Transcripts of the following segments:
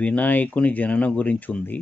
వినాయకుని జనన గురించి ఉంది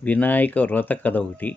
వినాయక వ్రత కథ ఒకటి.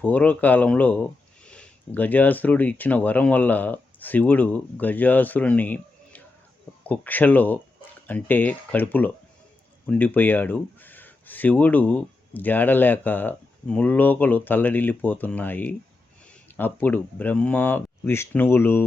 పూర్వకాలంలో గజాసురుడు ఇచ్చిన వరం వల్ల శివుడు గజాసురుని కుక్షలో అంటే కడుపులో ఉండిపోయాడు. శివుడు జాడలేక ముల్లోకలు తల్లడిల్లిపోతున్నాయి. అప్పుడు బ్రహ్మ విష్ణువులు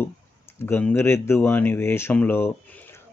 గంగిరెద్దు వాని వేషంలో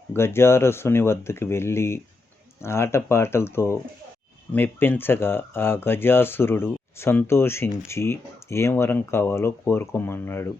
గజారసుని వద్దకు వెళ్ళి ఆటపాటలతో మెప్పించగా ఆ గజాసురుడు సంతోషించి ఏం వరం కావాలో కోరుకోమన్నాడు.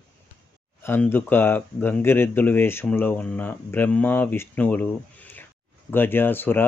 అందుకు గంగిరెద్దుల వేషంలో ఉన్న బ్రహ్మ విష్ణువులు గజాసుర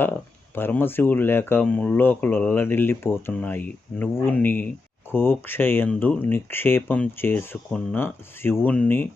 పరమశివుడు లేక ముల్లోకలు అల్లడిల్లిపోతున్నాయి. నువ్వు నీ కోక్షయందు నిక్షేపం చేసుకున్న శివుణ్ణి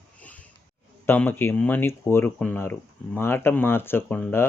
తమకి ఇమ్మని కోరుకున్నారు. మాట మార్చకుండా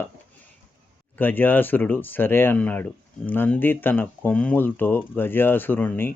గజాసురుడు సరే అన్నాడు. నంది తన కొమ్ములతో గజాసురుణ్ణి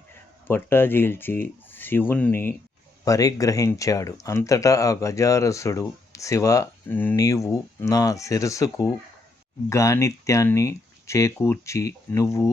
పొట్టజీల్చి శివుణ్ణి పరిగ్రహించాడు. అంతటా ఆ గజారసుడు శివ నీవు నా శిరస్సుకు గానిత్యాన్ని చేకూర్చి నువ్వు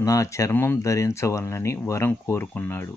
నా చర్మం ధరించవలనని వరం కోరుకున్నాడు.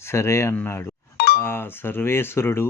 సరే అన్నాడు. ఆ సర్వేశ్వరుడు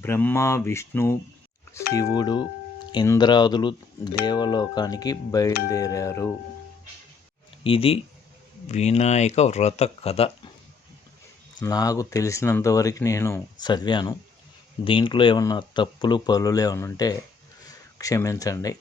బ్రహ్మ విష్ణు శివుడు ఇంద్రాదులు దేవలోకానికి బయలుదేరారు. ఇది వినాయక వ్రత కథ. నాకు తెలిసినంతవరకు నేను చదివాను. దీంట్లో ఏమన్నా తప్పులు పనులు ఏమైనా ఉంటే క్షమించండి.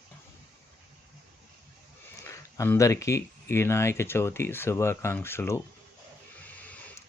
అందరికీ వినాయక చవితి శుభాకాంక్షలు.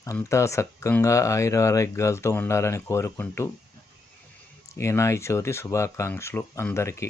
అంతా సక్కంగా ఆయురారోగ్యాలతో ఉండాలని కోరుకుంటూ వినాయక చవితి శుభాకాంక్షలు అందరికీ.